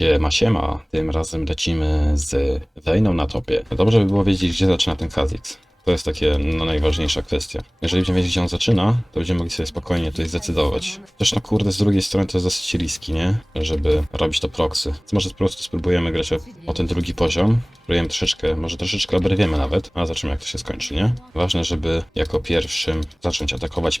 Siema, siema. Tym razem lecimy z Wejną na topie. Dobrze by było wiedzieć, gdzie zaczyna ten Kha'Zix. To jest takie no, najważniejsza kwestia. Jeżeli będziemy wiedzieć, gdzie on zaczyna, to będziemy mogli sobie spokojnie tutaj zdecydować. Też no kurde, z drugiej strony to jest dosyć riski, nie? Żeby robić to proxy. Więc może po prostu spróbujemy grać o, o ten drugi poziom. Spróbujemy troszeczkę, może troszeczkę oberwiemy nawet, a zobaczymy jak to się skończy, nie? Ważne, żeby jako pierwszym zacząć atakować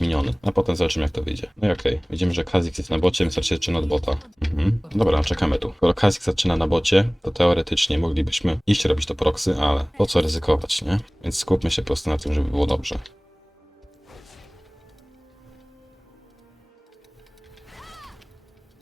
miniony, a potem zobaczymy jak to wyjdzie. No i okej, widzimy, że Kha'Zix jest na bocie, więc zaczyna od bota. Mhm. Dobra, czekamy tu. Skoro Kha'Zix zaczyna na bocie, to teoretycznie moglibyśmy iść robić to proxy, ale po co ryzykować, nie? Więc skupmy się po prostu na tym, żeby było dobrze.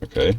Okej. Drogę.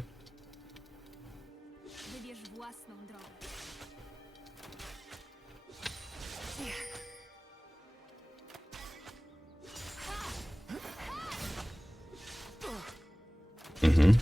Mhm.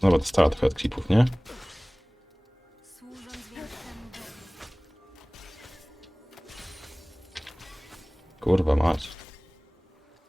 Dobra, dostała trochę od klipów, nie? Kurwa mać.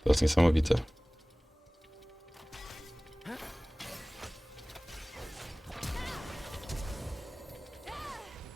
To jest niesamowite.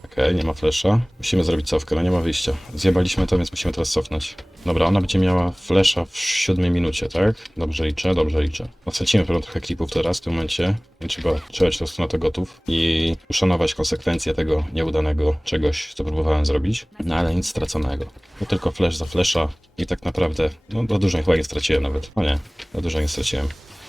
Okej, nie ma flesza. Musimy zrobić cofkę, no nie ma wyjścia. Zjebaliśmy to, więc musimy teraz cofnąć. Dobra, ona będzie miała flesza w siódmej minucie, tak? Dobrze liczę, dobrze liczę. No, stracimy pewno trochę klipów teraz w tym momencie. Trzeba, trzeba być po prostu na to gotów i uszanować konsekwencje tego nieudanego czegoś, co próbowałem zrobić. No ale nic straconego. No tylko flash za flesza i tak naprawdę, no za dużo chyba nie straciłem nawet. No nie, za dużo nie straciłem.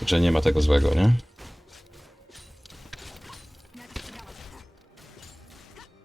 Także nie ma tego złego, nie?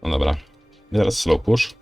No dobra. I teraz slow push.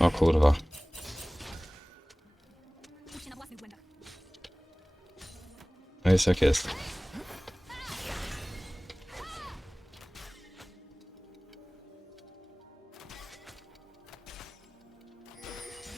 O kurwa. No jest jak jest.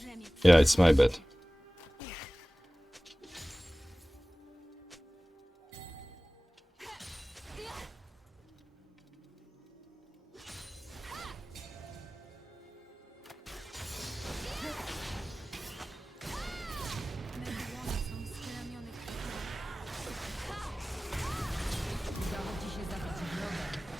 Drzemie. Yeah, it's my bad.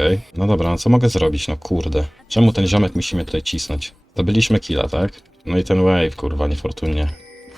Okej. No dobra, no co mogę zrobić? No kurde. Czemu ten ziomek musimy tutaj cisnąć? Zdobyliśmy killa, tak? No i ten wave, kurwa, niefortunnie.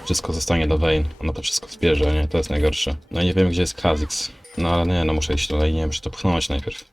Wszystko zostanie do Vayne. Ona to wszystko zbierze, nie? To jest najgorsze. No i nie wiem, gdzie jest Kha'Zix. No ale nie, no muszę iść tutaj, nie wiem, muszę to pchnąć najpierw.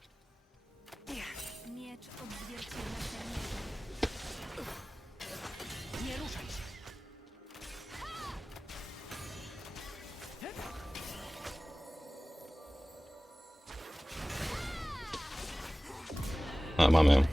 A, mamy ją.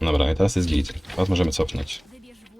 Dobra, i teraz jest git. Teraz możemy cofnąć.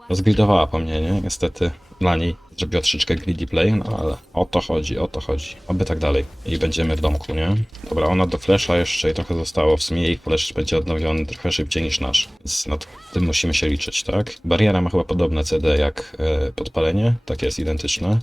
Rozgridowała po mnie, nie? Niestety dla niej zrobiła troszeczkę greedy play, no ale o to chodzi, o to chodzi. Oby tak dalej. I będziemy w domku, nie? Dobra, ona do flasha jeszcze i trochę zostało. W sumie jej będzie odnowiony trochę szybciej niż nasz. Więc nad tym musimy się liczyć, tak? Bariera ma chyba podobne CD jak e, podpalenie. Tak jest, identyczne.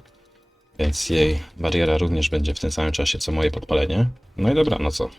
Więc jej bariera również będzie w tym samym czasie co moje podpalenie. No i dobra, no co?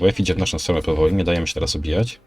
WF idzie w naszą stronę powoli, nie dajemy się teraz obijać.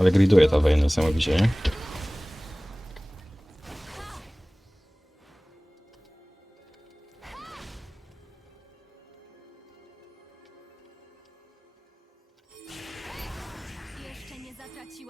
Ale griduje ta wejna niesamowicie, nie?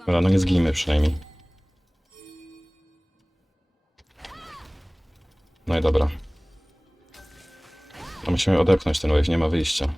Dobra, no nie zgijmy przynajmniej. No i dobra. No musimy odepchnąć ten wave, nie ma wyjścia.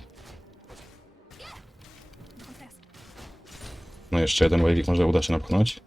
No jeszcze jeden wave'ik może uda się napchnąć.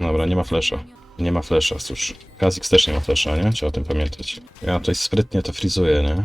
Dobra, nie ma flesza. Nie ma flesza, cóż. Kha'Zix też nie ma flesza, nie? Trzeba o tym pamiętać. Ja tutaj sprytnie to frizuję, nie?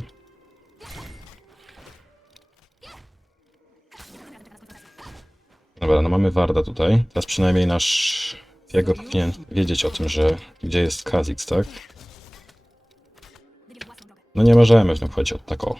Dobra, no mamy Warda tutaj. Teraz przynajmniej nasz Diego powinien wiedzieć o tym, że gdzie jest Kha'Zix, tak? No nie możemy w tym chodzić od tak o.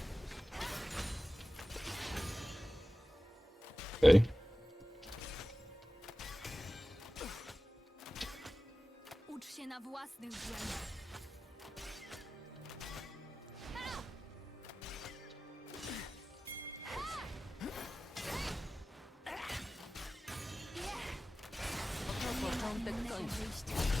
Końca. Wyjście.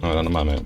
Dobra, no mamy.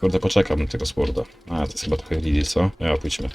Kurde, poczekałbym tego sporda. A, to jest chyba trochę greedy, co? Ja, pójdźmy.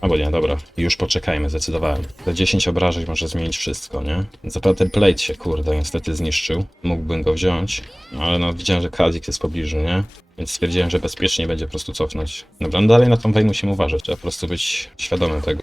Albo nie, dobra. Już poczekajmy, zdecydowałem. Te 10 obrażeń może zmienić wszystko, nie? Zapewne plate się, kurde, niestety zniszczył. Mógłbym go wziąć, no, ale no widziałem, że Kazik jest w pobliżu, nie? Więc stwierdziłem, że bezpiecznie będzie po prostu cofnąć. Dobra, no dalej na tą wejdę musimy uważać. Trzeba po prostu być świadomym tego.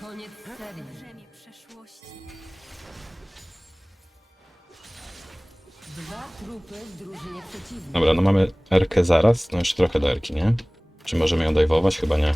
Koniec serii. Brzemię przeszłości. Dwa trupy w drużynie przeciwnej. Dobra, no mamy Erkę zaraz, no jeszcze trochę do Erki, nie? Czy możemy ją dajwować? Chyba nie.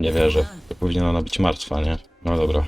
Nie wierzę. To powinna ona być martwa, nie? No dobra.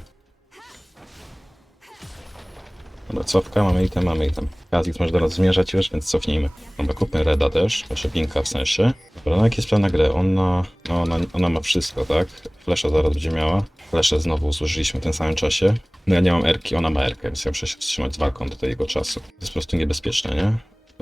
Dobra, cofka, mamy item, mamy item. Kazix może teraz zmierzać już, więc cofnijmy. Dobra, kupmy Reda też, proszę Pinka w sensie. Dobra, no jaki jest plan na grę? Ona, no ona, ona ma wszystko, tak? Flesza zaraz będzie miała. Flesze znowu zużyliśmy w tym samym czasie. No ja nie mam Erki, ona ma Erkę, więc ja muszę się wstrzymać z walką do tego czasu. To jest po prostu niebezpieczne, nie?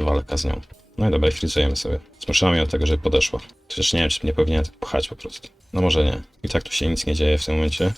Walka z nią. No i dobra, frizujemy sobie. Zmuszamy ją do tego, żeby podeszła. Przecież nie wiem, czy nie powinien tak pchać po prostu. No może nie. I tak tu się nic nie dzieje w tym momencie.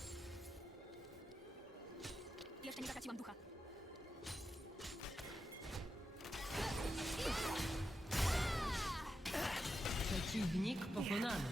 Przeciwnik pokonany.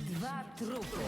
Dwa trupy.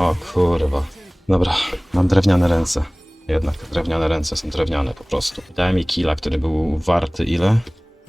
O kurwa. Dobra, mam drewniane ręce. Jednak drewniane ręce są drewniane po prostu. Dałem mi killa, który był warty ile?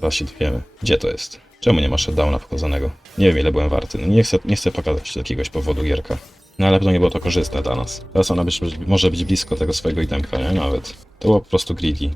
Się dowiemy. Gdzie to jest? Czemu nie ma shutdowna pokazanego? Nie wiem ile byłem warty. No nie chcę, nie chcę pokazać z jakiegoś powodu gierka. No ale to nie było to korzystne dla nas. Teraz ona być, może być blisko tego swojego itemka, nie? Nawet. To było po prostu greedy.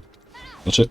Znaczy,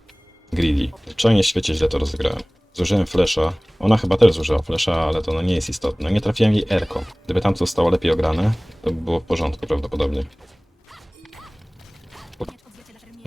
greedy. Nie świecie źle to rozegrałem. Zużyłem flesza. Ona chyba też zużyła flesza, ale to no nie jest istotne. Nie trafiłem jej erką. Gdyby tam to zostało lepiej ograne, to by było w porządku prawdopodobnie.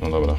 No dobra.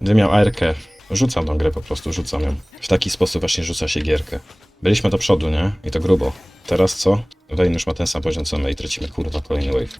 Gdybym miał ARkę, rzucam tą grę po prostu, rzucam ją. W taki sposób właśnie rzuca się gierkę. Byliśmy do przodu, nie? I to grubo. Teraz co? Wayne już ma ten sam poziom co my i tracimy kurwa kolejny wave.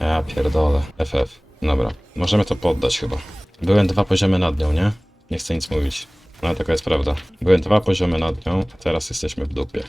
Ja pierdolę. FF. Dobra. Możemy to poddać chyba. Byłem dwa poziomy nad nią, nie? Nie chcę nic mówić. No ale taka jest prawda. Byłem dwa poziomy nad nią, teraz jesteśmy w dupie.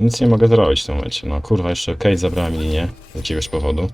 Nic nie mogę zrobić w tym momencie. No kurwa, jeszcze Kate zabrała mi linię z jakiegoś powodu.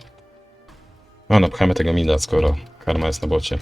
No, no pchamy tego mida, skoro karma jest na bocie.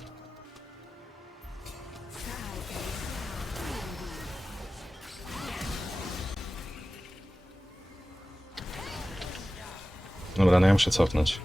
Dobra, no ja muszę cofnąć.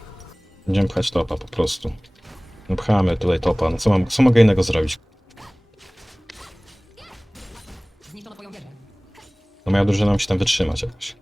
Będziemy pchać topa po prostu. No pchamy tutaj topa, no co, mam, co mogę innego zrobić? No moja drużyna musi tam wytrzymać jakoś.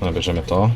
No bierzemy to.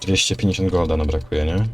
250 golda nam brakuje, nie?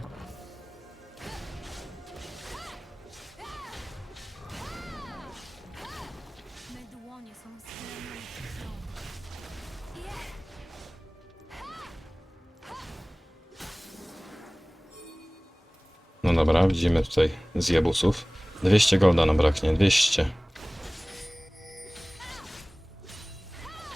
Dobra, widzimy tutaj zjebusów. 200 golda nam braknie, 200.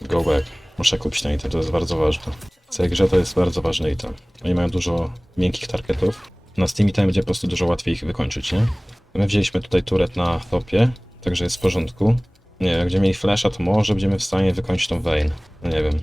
Go back. Muszę kupić ten item, to jest bardzo ważne. W tej grze to jest bardzo ważny item. Oni mają dużo miękkich targetów. Na Steam item będzie po prostu dużo łatwiej ich wykończyć, nie? My wzięliśmy tutaj turet na topie, także jest w porządku. Nie, jak będziemy mieli flasha, to może będziemy w stanie wykończyć tą Vayne. No nie wiem.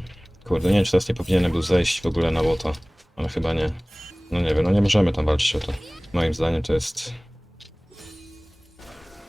Kurde, nie wiem, czy teraz nie powinienem był zejść w ogóle na bota. Ale chyba nie. No nie wiem, no nie możemy tam walczyć o to. Moim zdaniem to jest...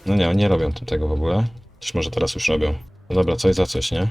No nie, nie robią tam tego w ogóle. Też może teraz już robią. No dobra, coś za coś, nie?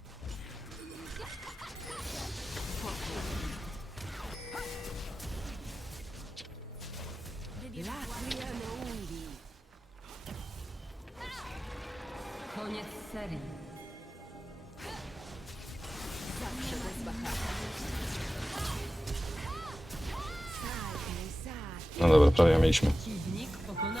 Dobra, prawie mieliśmy. Przeciwnik pokonany.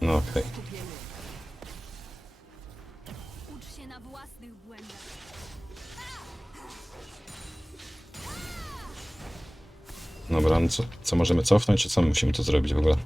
No okej. Ucz się na własnych błędach. Dobra, no co, co możemy cofnąć, czy co my musimy tu zrobić w ogóle?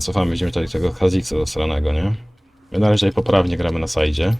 Cofamy, widzimy tutaj tego Kha'Zix'a do stranego, nie? My należy poprawnie gramy na sajdzie.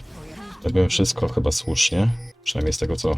Robimy wszystko chyba słusznie. Przynajmniej z tego, co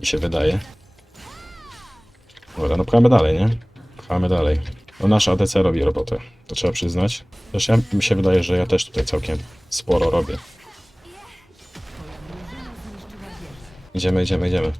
mi się wydaje. Dobra, no pchamy dalej, nie? Pchamy dalej. No nasza ADC robi robotę, to trzeba przyznać. Też ja, mi się wydaje, że ja też tutaj całkiem sporo robię. Idziemy, idziemy, idziemy.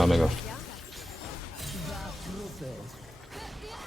Mamy go.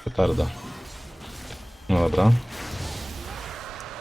Petarda. No dobra.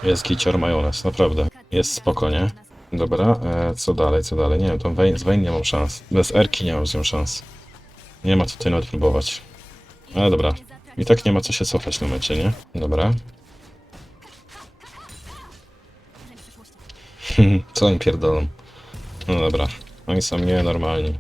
Jest kicior majonez, naprawdę. Jest spoko, nie? Dobra, e, co dalej, co dalej? Nie wiem, tą Vayne, z Vayne nie mam szans. Bez Erki nie mam z nią szans. Nie ma tutaj nawet próbować. Ale dobra. I tak nie ma co się cofać na mecie, nie? Dobra. co oni pierdolą? No dobra. Oni są nienormalni.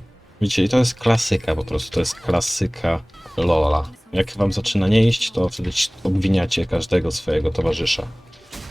Widzicie, i to jest klasyka po prostu, to jest klasyka Lola. Jak wam zaczyna nie iść, to wtedy ci obwiniacie każdego swojego towarzysza.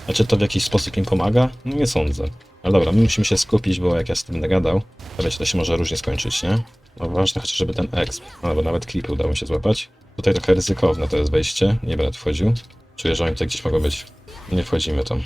A czy to w jakiś sposób im pomaga? No nie sądzę. Ale dobra, my musimy się skupić, bo jak ja z tym będę gadał, to wiecie, to się może różnie skończyć, nie? No ważne żeby ten exp, no bo nawet klipy udało mi się złapać. Tutaj trochę ryzykowne to jest wejście, nie będę wchodził. Czuję, że oni tutaj gdzieś mogą być. Nie wchodzimy tam.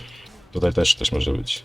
Tutaj też coś może być.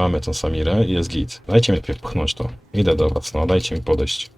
Mamy tą Samirę i jest git. Dajcie mi najpierw pchnąć to. Idę do was, no dajcie mi podejść.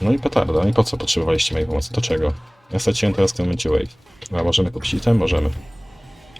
No i petarda, i po co potrzebowaliście mojej pomocy? Do czego? Ja straciłem teraz w tym momencie wave. A możemy kupić item? Możemy.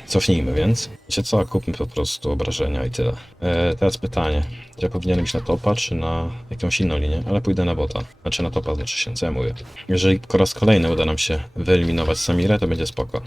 Cofnijmy więc. Wiecie co? Kupmy po prostu obrażenia i tyle. E, teraz pytanie. Ja powinienem iść na topa, czy na jakąś inną linię? Ale pójdę na bota. Znaczy na topa, znaczy się, mówię. Jeżeli po raz kolejny uda nam się wyeliminować Samirę, to będzie spoko.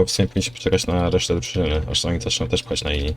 Tylko w sumie powinniśmy poczekać na resztę drużyny, aż oni zaczną też pchać na linii.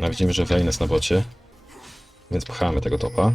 No widzimy, że Vayne jest na bocie. Więc pchamy tego topa.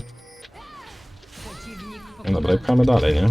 No dobra, i pchamy dalej, nie?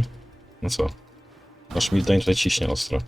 No co? Aż Midlane tutaj ciśnie ostro.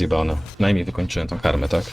Dobra. To było zjebane. Najmniej wykończyłem tą karmę, tak?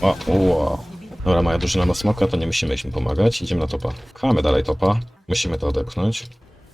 O, uło. Dobra, moja drużyna ma smoka, to nie musimy iść pomagać. Idziemy na topa. Pchamy dalej topa. Musimy to odepchnąć.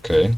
Okej. Mhm.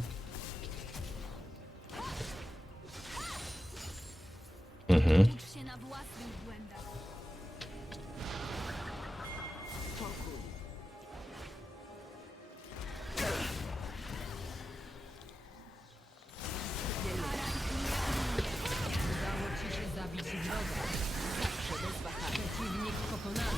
Przeciwnik pokonany.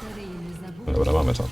Seryjny zabójca. Dobra, mamy to.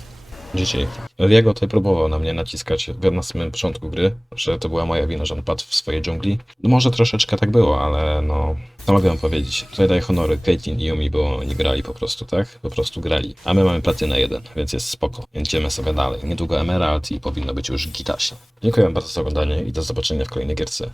GG. Riego tutaj próbował na mnie naciskać na samym początku gry, że to była moja wina, że on padł w swojej dżungli. No może troszeczkę tak było, ale no... Co mogę wam powiedzieć? Tutaj daję honory Caitlyn i Yumi, bo oni grali po prostu, tak? Po prostu grali. A my mamy platynę 1, więc jest spoko. Idziemy sobie dalej. Niedługo Emerald i powinno być już gitaśnie. Dziękuję bardzo za oglądanie i do zobaczenia w kolejnej gierce.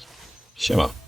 Siema.